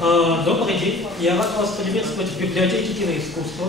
Э, Добрый день. Я рад вас приветствовать в библиотеке киноискусства.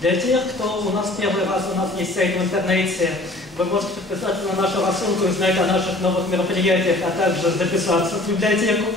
Для тех, кто у нас первый раз, у нас есть сайт в интернете, вы можете подписаться на нашу рассылку и узнать о наших новых мероприятиях, а также записаться в библиотеку.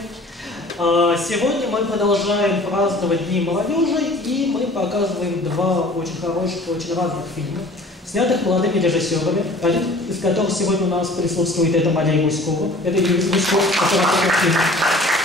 Э, Сегодня мы продолжаем праздновать Дни молодежи, и мы показываем два очень хороших, очень разных фильма, снятых молодыми режиссерами, один из которых сегодня у нас присутствует, это Мария Гуськова. Это Денис Гуськов, оператор фильма. Э,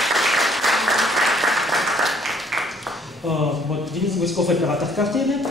Вот Денис Гуськов, оператор картины,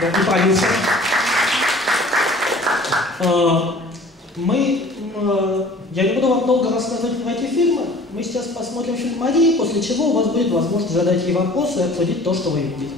да, и продюсер. Мы, я не буду вам долго рассказывать про эти фильмы. Мы сейчас посмотрим фильм Марии, после чего у вас будет возможность задать ей вопросы и обсудить то, что вы видите.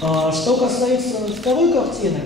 Э, Что касается второй картины,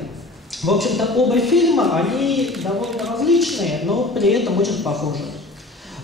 в общем-то, оба фильма, они довольно различные, но при этом очень похожи.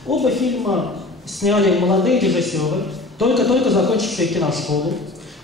Оба фильма сняли молодые режиссеры, только-только закончившие киношколу.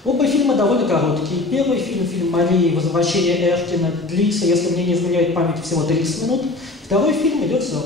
Оба фильма довольно короткие. Первый фильм, фильм Марии «Возвращение Эркина» длится, если мне не изменяет память, всего 30 минут. Второй фильм идет 40.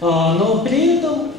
А, но при этом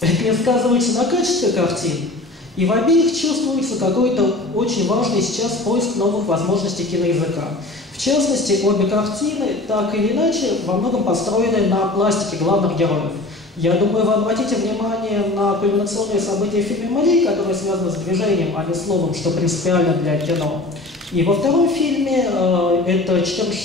это не сказывается на качестве картин. И в обеих чувствуется какой-то очень важный сейчас поиск новых возможностей киноязыка. В частности, обе картины, так или иначе, во многом построены на пластике главных героев. Я думаю, вы обратите внимание на кульминационные события в фильме «Мария», которые связаны с движением, а не словом, что принципиально для кино. И во втором фильме э, это «14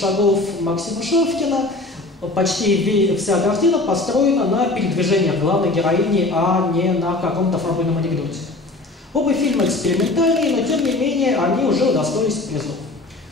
шагов» Максима Шевкина. Почти вся картина построена на передвижениях главной героини, а не на каком-то фабульном анекдоте. Оба фильма экспериментальные, но тем не менее они уже удостоились призов.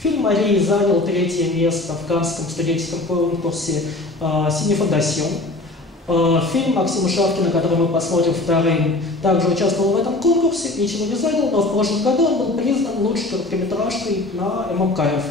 Фильм Марии занял третье место в Каннском студенческом конкурсе э, «Синий фондасьон». Э, Фильм Максима Шавкина, который мы посмотрим вторым, также участвовал в этом конкурсе, ничего не занял, но в прошлом году он был признан лучшей короткометражкой на ММКФ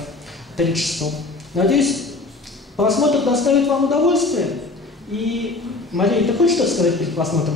36 Надеюсь, просмотр доставит вам удовольствие. И, Мария, ты хочешь что-то сказать перед просмотром?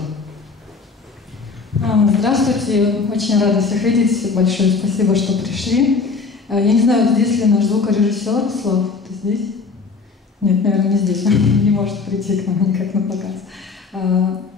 А, Здравствуйте, очень рада всех видеть. Большое спасибо, что пришли. А, Я не знаю, здесь ли наш звукорежиссер, Слав, ты здесь? Нет, наверное, не здесь, он не может прийти к нам никак на показ.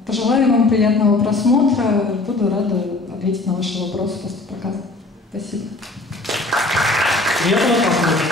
Пожелаю вам приятного просмотра, буду рада ответить на ваши вопросы после показа. Спасибо. Приятного просмотра.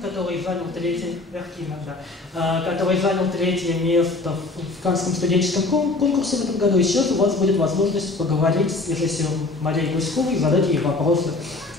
который занял третье, Эркина, да, а, который занял третье место в Каннском студенческом кон- конкурсе в этом году. И сейчас у вас будет возможность поговорить с режиссером Марией Гуськовой, задать ей вопросы,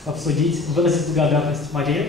обсудить, выразить благодарность. Мария?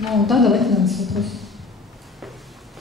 Ну да, давайте на нас вопрос.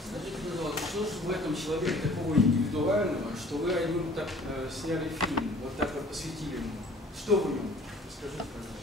Скажите, пожалуйста, что же в этом человеке такого индивидуального, что вы о нем так э, сняли фильм, вот так вот посвятили ему? Что в нем? Расскажите, пожалуйста.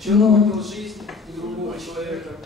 Человек Ну. отнял жизнь у другого человека,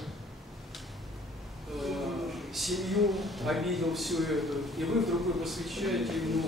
э, семью, обидел всю эту, и вы вдруг вы посвящаете ему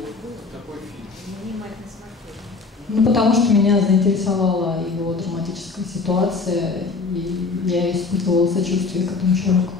такой фильм. Ну, потому что меня заинтересовала его драматическая ситуация, и я испытывала сочувствие к этому человеку.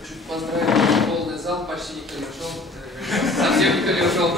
Хочу поздравить, полный зал, почти никто не ушел, э, совсем никто не ушел.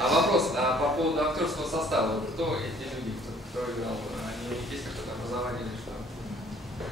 А вопрос а по поводу актерского состава. Кто эти люди, кто, кто играл? Они есть какое-то образование или что?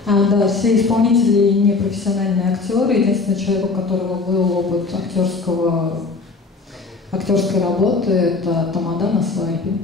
А, да, все исполнители не профессиональные актеры. Единственный человек, у которого был опыт актерского, актерской работы, это Тамада на свадьбе.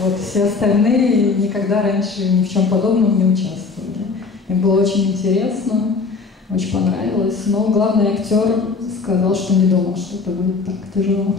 Вот, все остальные никогда раньше ни в чем подобном не участвовали. Им было очень интересно, очень понравилось. Но главный актер сказал, что не думал, что это будет так тяжело.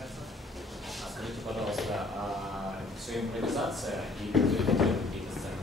А скажите, пожалуйста, а все импровизация и вы репетировали какие-то сцены?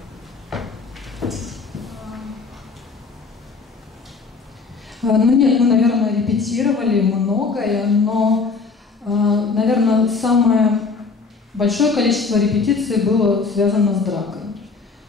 А, Ну нет, мы, наверное, репетировали многое, но, а, наверное, самое большое количество репетиций было связано с дракой.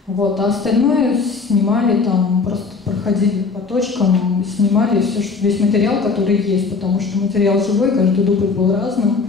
Вот, а остальное снимали там, просто проходили по точкам, снимали все, весь материал, который есть, потому что материал живой, каждый дубль был разным.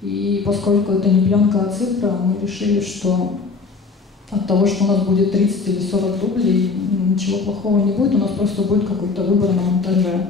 И поскольку это не пленка, а цифра, мы решили, что от того, что у нас будет 30 или 40 дублей, ну, ничего плохого не будет, у нас просто будет какой-то выбор на монтаже.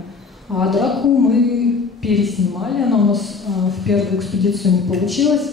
А драку мы переснимали, она у нас а, в первую экспедицию не получилась.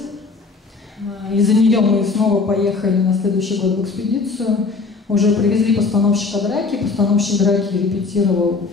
А, Из-за нее мы снова поехали на следующий год в экспедицию. Уже привезли постановщика драки, постановщик драки репетировал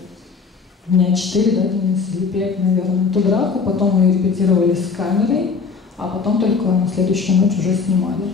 дня 4, да, или 5, наверное, эту драку. Потом мы ее репетировали с камерой, а потом только на следующую ночь уже снимали.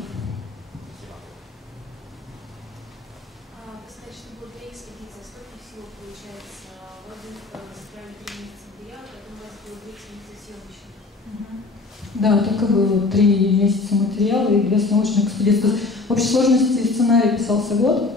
А, Вы сказали, что было две экспедиции. Сколько всего получается? В одну собрали три месяца материала, потом у вас было две экспедиции съемочных. Да, так и было. Три месяца материала и две съемочные экспедиции. В общей сложности сценарий писался год,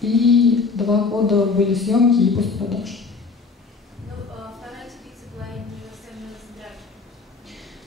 и два года были съемки и постпродаж. Ну, а.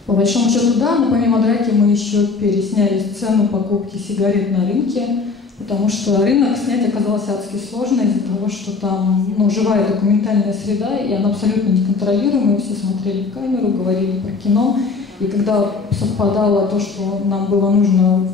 По большому счету, да, но помимо драки мы еще пересняли сцену покупки сигарет на рынке, потому что рынок снять оказался адски сложно из-за того, что там ну, живая документальная среда, и она абсолютно неконтролируемая, все смотрели в камеру, говорили про кино, и когда совпадало то, что нам было нужно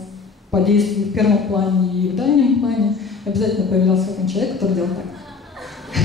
по действию в первом плане и в дальнем плане, обязательно появлялся какой-нибудь человек, который делал так.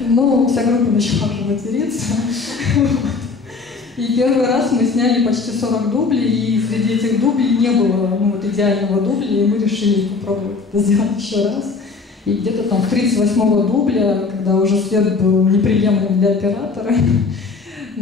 Ну, вся группа начала уже материться. И первый раз мы сняли почти 40 дублей, и среди этих дублей не было ну, вот, идеального дубля, и мы решили попробовать это сделать еще раз. И где-то там в 38-го дубля, когда уже свет был неприемлем для оператора,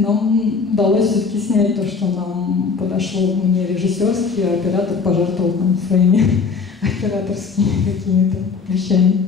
нам удалось все-таки снять то, что нам подошло мне режиссерски, а оператор пожертвовал нам своими операторскими какими-то вещами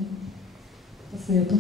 по свету.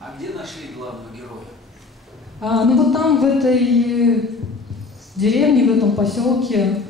А где нашли главного героя? А, ну вот там, в этой деревне, в этом поселке,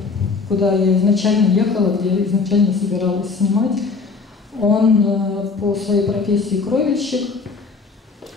куда я изначально ехала, где я изначально собиралась снимать, он э, по своей профессии кровельщик.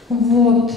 Вот.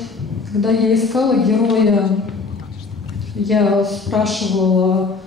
Когда я искала героя, я спрашивала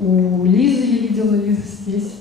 у Лизы, я видела Лизу здесь,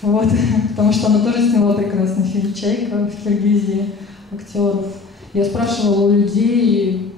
вот, потому что она тоже сняла прекрасный фильм «Чайка» в Киргизии актеров. Я спрашивала у людей,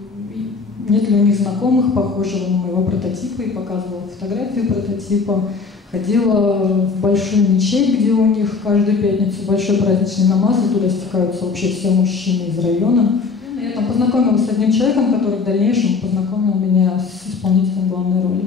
нет ли у них знакомых, похожего на моего прототипа, и показывала фотографии прототипа. Ходила в большую мечеть, где у них каждую пятницу большой праздничный намаз, и туда стекаются вообще все мужчины из района. Я там познакомилась с одним человеком, который в дальнейшем познакомил меня с исполнителем главной роли.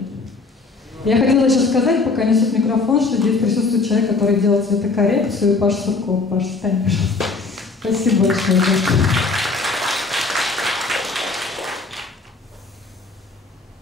Я хотела еще сказать, пока несут микрофон, что здесь присутствует человек, который делал цветокоррекцию, Паш Сурков. Паш, встань, пожалуйста. Спасибо большое.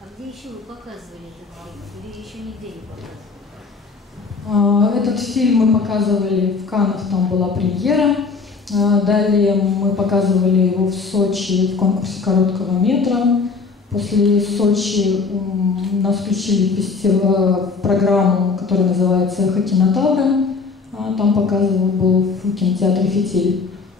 А где еще вы показывали этот фильм? Или еще нигде не показывали? А, Этот фильм мы показывали в Каннах, там была премьера. А, Далее мы показывали его в Сочи в конкурсе короткого метра. После Сочи нас включили в фестиваль- в программу, которая называется «Эхо кинотавра». Там показывал был в кинотеатре «Фитиль».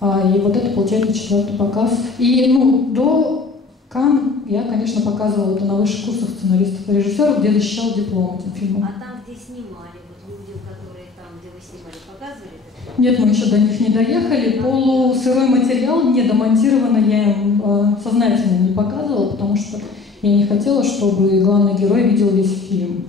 А, И вот это получается четвертый показ. И ну, до Кан я, конечно, показывала это на высших курсах сценаристов и режиссеров, где защищал диплом этим фильмом. А там, где снимали, вот люди, которые там, где вы снимали, показывали? Нет, мы еще до них не доехали. Полусырой материал не домонтировано, я им э, сознательно не показывала, потому что я не хотела, чтобы главный герой видел весь фильм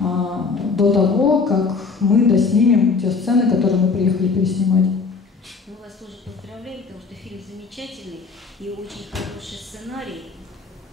а, до того, как мы доснимем те сцены, которые мы приехали переснимать. Мы вас тоже поздравляем, потому что фильм замечательный и очень хороший сценарий.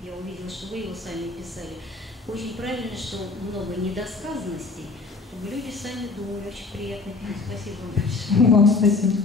Я увидела, что вы его сами писали. Очень правильно, что много недосказанностей, чтобы люди сами думали. Очень фильм. Спасибо вам большое. Вам спасибо.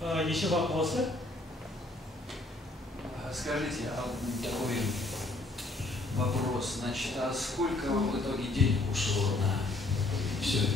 А, Еще вопросы? А, Скажите, а такой вопрос, значит, а сколько в итоге денег ушло на все это?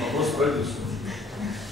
Вопрос продюсеру.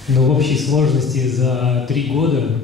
Но в общей сложности за три года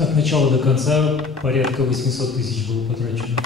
от начала до конца порядка 800 тысяч было потрачено.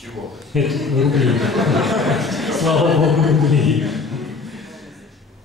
Чего? Это рублей. Слава богу, рублей.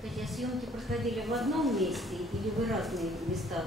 Кстати, а съемки проходили в одном месте или в разные места?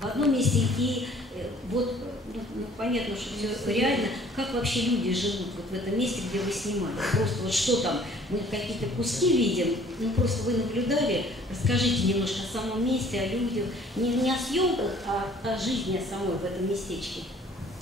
В одном месте и э, вот, ну, ну, понятно, что все реально, как вообще люди живут вот в этом месте, где вы снимали? Просто вот что там, мы какие-то куски видим, ну просто вы наблюдали, расскажите немножко о самом месте, о людях, не, не о съемках, а о жизни самой в этом местечке.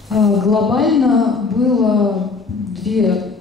А, Глобально было две,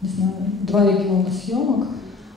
не знаю, два региона съемок.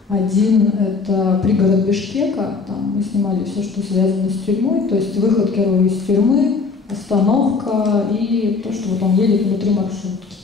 Один – это пригород Бишкека, там мы снимали все, что связано с тюрьмой, то есть выход героя из тюрьмы, остановка и то, что вот он едет внутри маршрутки.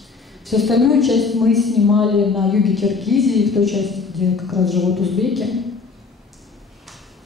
Всю остальную часть мы снимали на юге Киргизии, в той части, где как раз живут узбеки.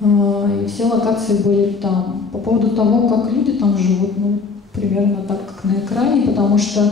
А, и все локации были там. По поводу того, как люди там живут, ну, примерно так, как на экране, потому что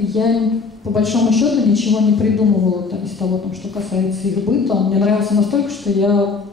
я по большому счету ничего не придумывала там, из того, там, что касается их быта. Он мне нравился настолько, что я,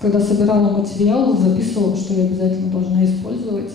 когда собирала материал, записывала, что я обязательно должна использовать.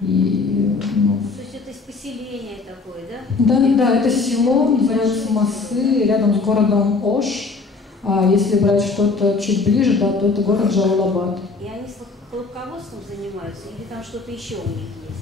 И, ну, То есть это из поселения такое, да? да, да, это село, называется Масы, рядом с городом Ош. А если брать что-то чуть ближе, да, то это город Джалалабад. И они с хлопководством занимаются или там что-то еще у них есть?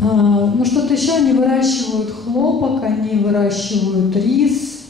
А, ну, что-то еще они выращивают хлопок, они выращивают рис,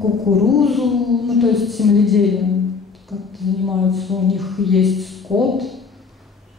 кукурузу, ну, то есть земледелием как-то занимаются. У них есть скот.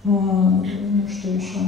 А, ну, что еще?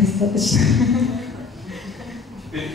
Достаточно.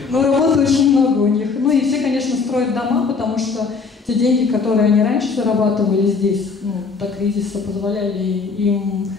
Ну, работы очень много у них. Ну, и все, конечно, строят дома, потому что те деньги, которые они раньше зарабатывали здесь, ну, до кризиса позволяли им,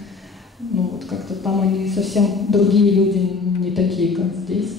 ну, вот как-то там они совсем другие люди, не такие, как здесь.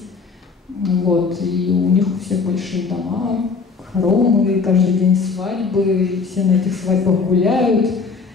Вот, и у них у всех большие дома, хоромы, каждый день свадьбы, и все на этих свадьбах гуляют.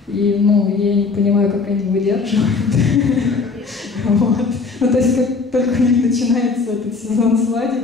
И, ну, я не понимаю, как они выдерживают. Вот. Ну, то есть, как только у них начинается этот сезон свадеб,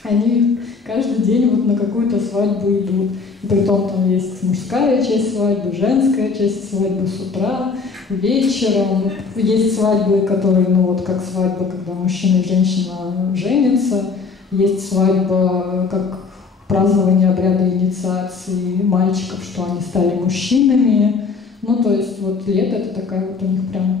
они каждый день вот на какую-то свадьбу идут. И притом там есть мужская часть свадьбы, женская часть свадьбы с утра, вечером. Есть свадьбы, которые, ну вот как свадьба, когда мужчина и женщина женятся. Есть свадьба, как празднование обряда инициации мальчиков, что они стали мужчинами. Ну, то есть вот лето это такая вот у них прям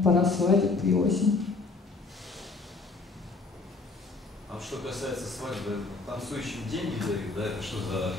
пора свадеб и осень. А что касается свадьбы, танцующим деньги дают, да? Это что за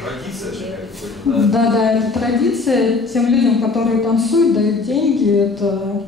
традиция же какая-то? Да, да, это традиция. Тем людям, которые танцуют, дают деньги. Это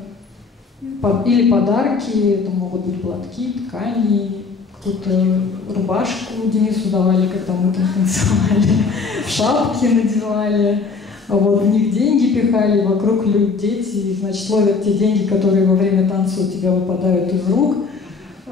или подарки, это могут быть платки, ткани, какую-то рубашку Денису давали, когда мы там танцевали, шапки надевали. Вот, в них деньги пихали, вокруг люди, дети, значит, ловят те деньги, которые во время танца у тебя выпадают из рук.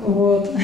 Вот.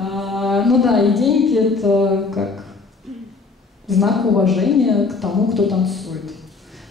А, ну да, и деньги это как знак уважения к тому, кто танцует.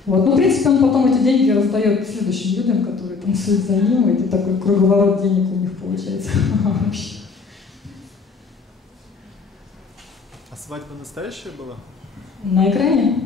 Вот. Ну, в принципе, он потом эти деньги раздает следующим людям, которые танцуют за ним, и это такой круговорот денег у них получается вообще. А свадьба настоящая была? На экране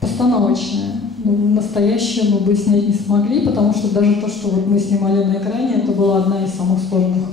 постановочная. Ну, настоящую мы бы снять не смогли, потому что даже то, что вот мы снимали на экране, это была одна из самых сложных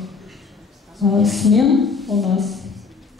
э, смен у нас,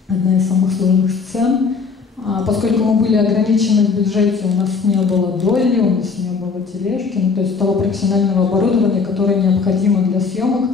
одна из самых сложных сцен. А поскольку мы были ограничены в бюджете, у нас не было доли, у нас не было тележки, ну, то есть того профессионального оборудования, которое необходимо для съемок.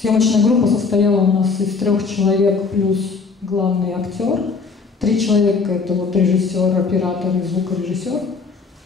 Съемочная группа состояла у нас из трех человек плюс главный актер. Три человека – это вот режиссер, оператор и звукорежиссер.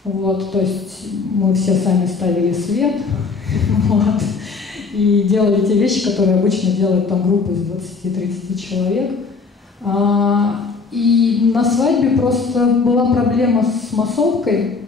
Вот, то есть мы все сами ставили свет вот, и делали те вещи, которые обычно делают там группа из 20-30 человек. А, и на свадьбе просто была проблема с массовкой,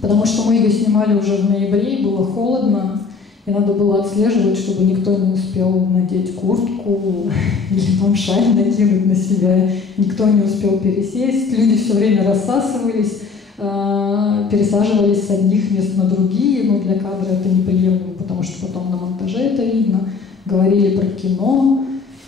потому что мы ее снимали уже в ноябре, и было холодно, и надо было отслеживать, чтобы никто не успел надеть куртку или там шаль накинуть на себя, никто не успел пересесть, люди все время рассасывались, пересаживались с одних мест на другие, но для кадра это неприемлемо, потому что потом на монтаже это видно, говорили про кино,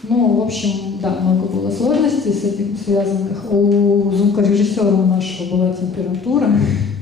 ну, в общем, да, много было сложностей с этим связанных. У звукорежиссера нашего была температура,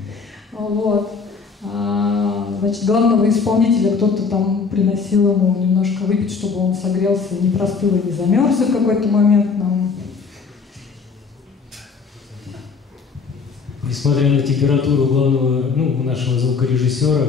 вот. А, значит, главного исполнителя кто-то там приносил ему немножко выпить, чтобы он согрелся, не простыл и не замерз в какой-то момент. Нам Несмотря на температуру главного, ну, нашего звукорежиссера,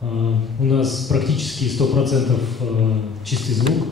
э, у нас практически 100% э, чистый звук.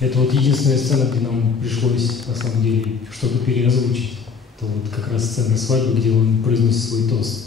Это вот единственная сцена, где нам пришлось, на самом деле, что-то переозвучить. Это вот как раз сцена свадьбы, где он произносит свой тост.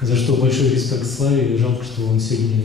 За что большой респект Славе. Жалко, что он сегодня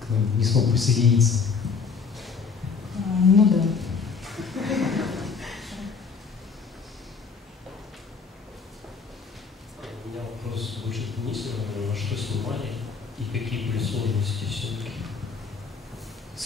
к нам не смог присоединиться. а, ну да. У меня вопрос больше к Денису, наверное, на что снимали и какие были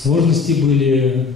сложности были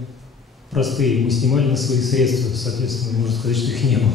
простые. Мы снимали на свои средства, соответственно, можно сказать, что их не было.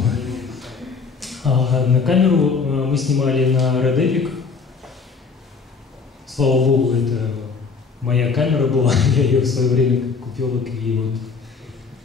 А на камеру э, мы снимали на Red Epic. Слава богу, это моя камера была. Я ее в свое время купил, и вот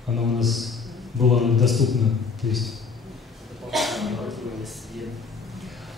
она у нас была доступна. То есть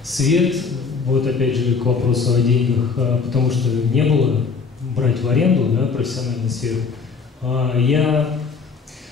свет, вот опять же к вопросу о деньгах, а, потому что не было брать в аренду да, профессиональный свет. А я,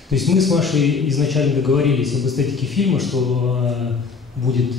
то есть мы с Машей изначально договорились об эстетике фильма, что а, будет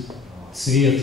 цвет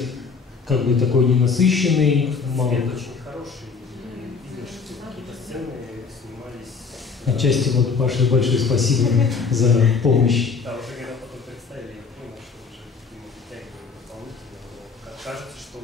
как бы такой ненасыщенный, мало. Очень хороший, видно, что какие-то сцены снимались... Отчасти вот Паше большое спасибо за помощь. Да, уже когда потом представили, я понял, что уже фильм вытягивают дополнительно, но как кажется, что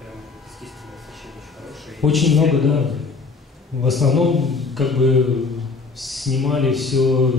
прям естественное освещение очень хорошее. много, да. В основном, как бы, снимали все,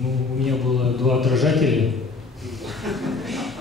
ну, у меня было два отражателя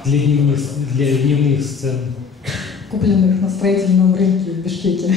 для дневных, для дневных сцен. Купленных на строительном рынке в Бишкеке.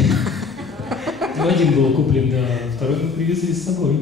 Ну, один был куплен, да, второй мы привезли с собой.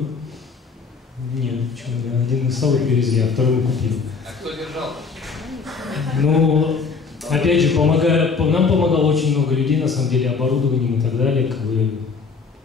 Нет, почему, да, один мы с собой привезли, а второй мы купили. А кто держал? Ну, опять же, помогая, по- нам помогало очень много людей, на самом деле, оборудованием и так далее. Как бы,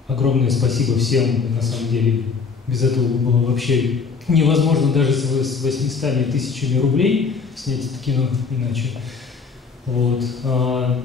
огромное спасибо всем, на самом деле. Без этого было вообще невозможно даже с вос- с 800 тысячами рублей снять это кино иначе. Вот. А,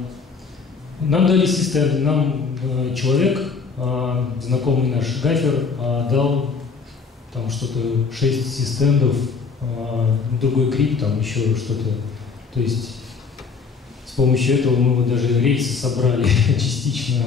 Нам дали ассистенты, нам э, человек, а, знакомый наш гафер, а, дал там что-то 6 ассистентов, а, другой крип, там еще что-то. То есть с помощью этого мы вот даже рельсы собрали частично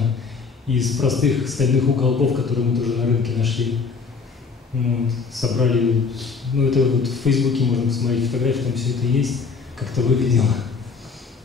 из простых стальных уголков, которые мы тоже на рынке нашли. Вот, собрали, ну это вот в Фейсбуке можно посмотреть фотографии, там все это есть, как это выглядело.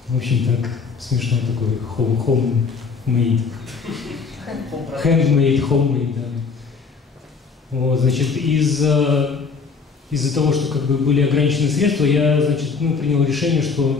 В общем, так смешно такой home, homemade. Handmade, homemade, да. Вот, значит, из-за из-за того, что как бы были ограничены средства, я, значит, ну, принял решение, что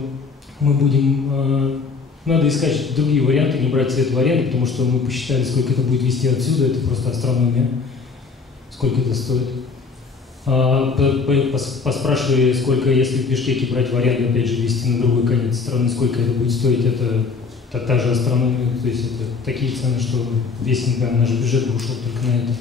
мы будем, э, надо искать другие варианты, не брать цвет в аренду, потому что мы посчитали, сколько это будет вести отсюда, это просто астрономия, сколько это стоит. А, по- по- пос- поспрашивали, сколько, если в Бишкеке брать в аренду, опять же, вести на другой конец страны, сколько это будет стоить, это та, та же астрономия, то есть это такие цены, что весь например, наш бюджет бы ушел только на это.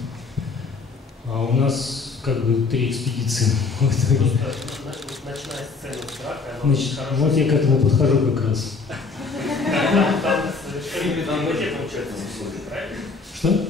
А у нас как бы три экспедиции в итоге. Просто на- ночная сцена с дракой, она Значит, очень хорошо вот я к этому подхожу как раз. Там темноте получается? Что?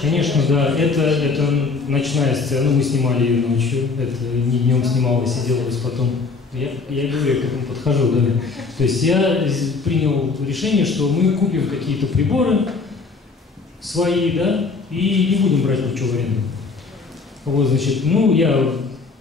Конечно, да. Это, это ночная сцена, мы снимали ее ночью. Это не днем снималось и делалось потом. Я, я говорю, я к этому подхожу, да. То есть я принял решение, что мы купим какие-то приборы свои, да, и не будем брать ничего в аренду. Вот, значит, ну, я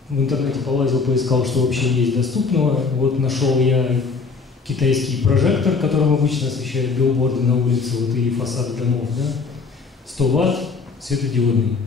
в интернете полазил, поискал, что вообще есть доступного. Вот нашел я китайский прожектор, которым обычно освещают билборды на улице, вот и фасады домов, да. 100 ватт, светодиодный.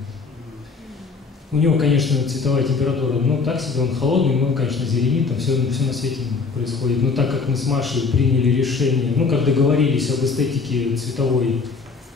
У него, конечно, цветовая температура, ну, так себе, он холодный, но, конечно, зеленит, там все, все на свете происходит. Но так как мы с Машей приняли решение, ну, как договорились об эстетике цветовой,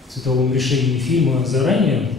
цветовом решении фильма заранее,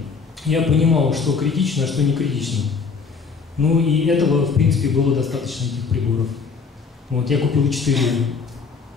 я понимал, что критично, а что не критично. Ну, и этого, в принципе, было достаточно, этих приборов. Вот, я купил четыре,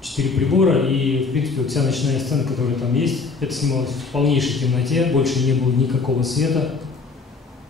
четыре прибора, и, в принципе, вся ночная сцена, которая там есть, это снималось в полнейшей темноте, больше не было никакого света,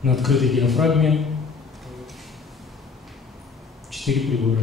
на открытой диафрагме. Четыре прибора.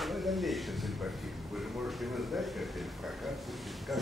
Давай дальнейшая судьба фильма. Вы же можете его сдать как-то или в прокат пустить. Как?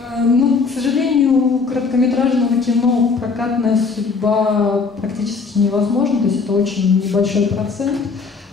А, Ну, к сожалению, у короткометражного кино прокатная судьба практически невозможна, то есть это очень небольшой процент.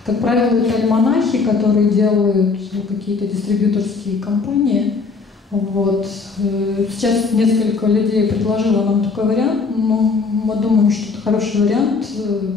Как правило, это альманахи, которые делают ну, какие-то дистрибьюторские компании. Вот. Э, Сейчас несколько людей предложило нам такой вариант, но мы думаем, что это хороший вариант, э,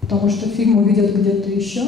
потому что фильм увидят где-то еще.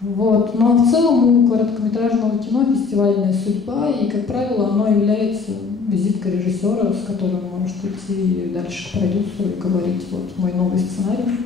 Вот. Но в целом у короткометражного кино фестивальная судьба, и, как правило, оно является визиткой режиссера, с которым может идти дальше к продюсеру и говорить, вот мой новый сценарий.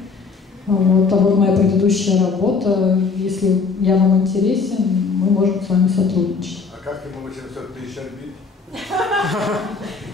Вот. А вот моя предыдущая работа, если я вам интересен, мы можем с вами сотрудничать. А как ему 800 тысяч отбить?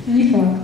Никак.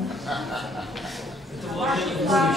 А.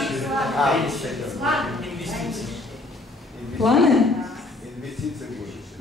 Планы?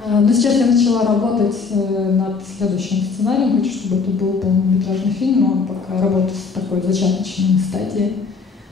Будущее. А, Ну, сейчас я начала работать э, над следующим сценарием. Хочу, чтобы это был полнометражный фильм, но пока работает в такой зачаточной стадии.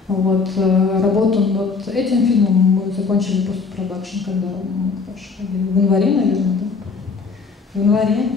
Вот. э, Работу над этим фильмом мы закончили постпродакшн, когда мы ходили. в январе, наверное, да? В январе.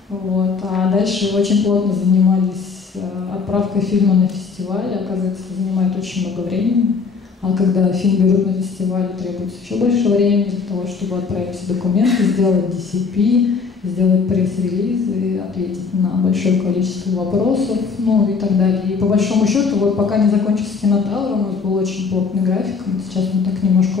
Вот. А дальше очень плотно занимались э, отправкой фильма на фестиваль. Оказывается, занимает очень много времени. А когда фильм берут на фестиваль, требуется еще больше времени для того, чтобы отправить все документы, сделать DCP, сделать пресс-релиз и ответить на большое количество вопросов, ну и так далее. И по большому счету, вот пока не закончился кинотавр, у нас был очень плотный график, и сейчас мы так немножко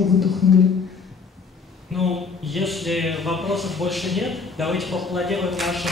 выдохнули. Ну, если вопросов больше нет, давайте поаплодируем нашим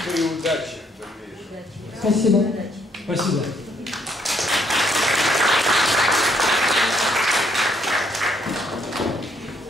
Спасибо и удачи в дальнейшем. Спасибо. Спасибо.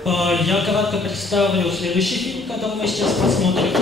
Э, Я кратко представлю следующий фильм, который мы сейчас посмотрим.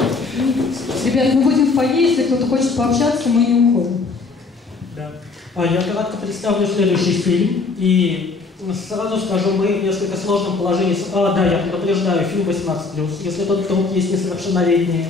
Ребят, мы будем в фойе, если кто-то хочет пообщаться, мы не уходим. Да. А Я кратко представлю следующий фильм. И сразу скажу, мы в несколько сложном положении. А, да, я предупреждаю, фильм 18+, если тот вдруг есть несовершеннолетние.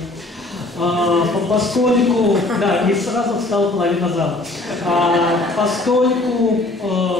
А, по- поскольку, да, и сразу встала половина зала. А, поскольку э,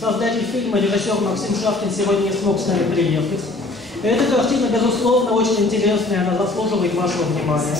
создатель фильма, режиссер Максим Шавкин сегодня не смог с нами приехать. Эта картина, безусловно, очень интересная, она заслуживает вашего внимания.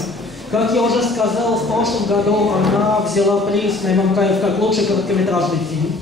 Как я уже сказал, в прошлом году она взяла приз на ММКФ как лучший короткометражный фильм.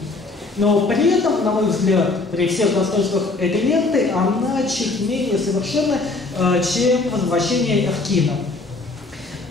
Но при этом, на мой взгляд, при всех достоинствах этой ленты, она чуть менее совершенна, э, чем «Возвращение в кино». Э,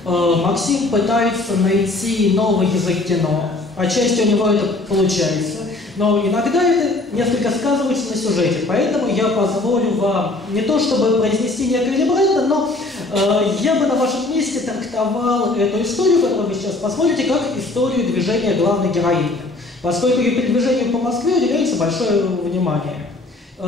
Максим пытается найти новый язык кино. Отчасти у него это получается. Но иногда это несколько сказывается на сюжете. Поэтому я позволю вам не то чтобы произнести некое либретто, но э, я бы на вашем месте трактовал эту историю, которую вы сейчас посмотрите, как историю движения главной героини. Поскольку ее передвижению по Москве уделяется большое внимание. Э,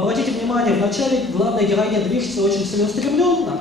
обратите внимание, вначале главная героиня движется очень целеустремленно.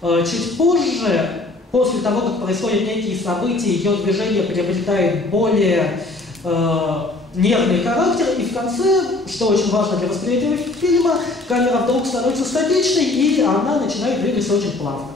Э, чуть позже После того, как происходят некие события, ее движение приобретает более э, нервный характер, и в конце, что очень важно для восприятия фильма, камера вдруг становится статичной, и она начинает двигаться очень плавно.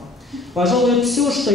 Пожалуй, это все, что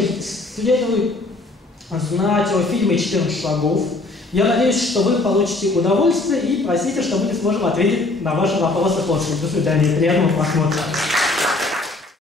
следует знать о фильме «14 шагов». Я надеюсь, что вы получите удовольствие, и простите, что мы не сможем ответить на ваши вопросы после. До свидания, приятного просмотра.